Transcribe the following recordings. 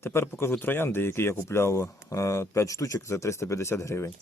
Тепер покажу троянди, які я купляв 5 штучок за 350 гривень.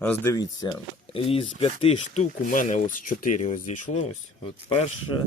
Ось дивіться, із 5 штук у мене ось 4 ось зійшло. Ось, от перша,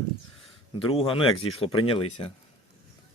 друга, ну як зійшло, прийнялися.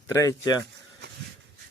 Третя,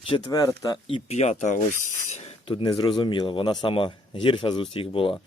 четверта і п'ята, ось тут не зрозуміло. Вона сама гірша з усіх була.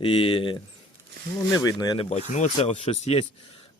І ну, не видно, я не бачу. Ну, оце ось щось є.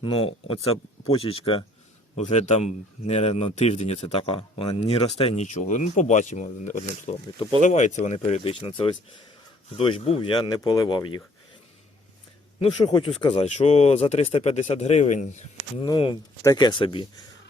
Ну, оця почечка вже там, наверное, тиждень це така. Вона не росте нічого. Ну, побачимо одним словом. То поливаються вони періодично. Це ось дощ був, я не поливав їх. Ну, що хочу сказати, що за 350 гривень, ну, таке собі.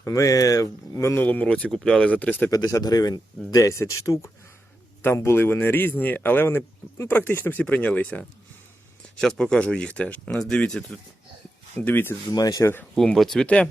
Ми в минулому році купляли за 350 гривень 10 штук. Там були вони різні, але вони ну, практично всі прийнялися. Зараз покажу їх теж. Дивіться, тут, дивіться, тут у мене ще клумба цвіте.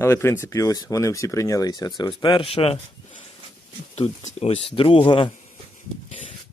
Але, в принципі, ось вони всі прийнялися. Це ось перша, тут ось друга,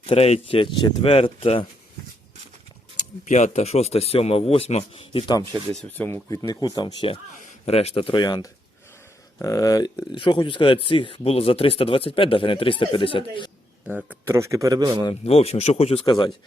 третя, четверта, п'ята, шоста, сьома, восьма. І там ще десь в цьому квітнику, там ще решта троянд. Е, що хочу сказати, цих було за 325, навіть не 350. Так, трошки перебили мене. В общем, що хочу сказати.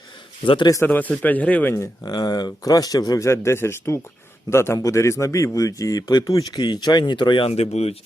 За 325 гривень е, краще вже взяти 10 штук. Да, там буде різнобій, будуть і плитучки, і чайні троянди будуть.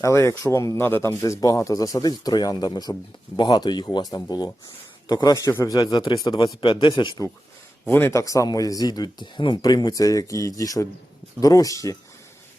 Але якщо вам треба там десь багато засадити трояндами, щоб багато їх у вас там було, то краще вже взяти за 325 10 штук. Вони так само зійдуть, ну, приймуться, як і ті, що дорожчі.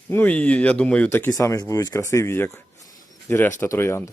Ну і я думаю, такі самі ж будуть красиві, як і решта троянд.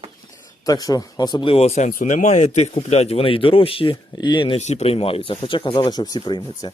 Так що особливого сенсу немає тих купляти, вони й дорожчі, і не всі приймаються. Хоча казали, що всі приймуться.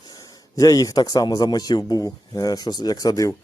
Я їх так само замочив, був, е, як садив.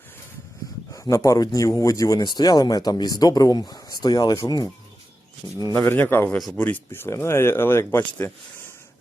На пару днів у воді вони стояли, ми там із добривом стояли, щоб ну, наверняка вже, щоб у ріст пішли. Ну, але- але як бачите,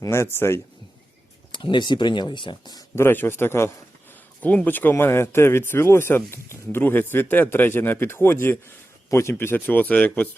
не цей. Не всі прийнялися. До речі, ось така клумбочка у мене те відцвілося, друге цвіте, третє на підході. Потім після цього це як ось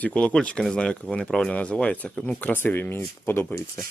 ці колокольчики, не знаю, як вони правильно називаються. Ну, красиві, мені подобаються.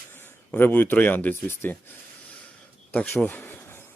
Вже будуть троянди цвісти. Так що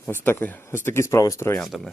ось, так, ось такі справи з трояндами.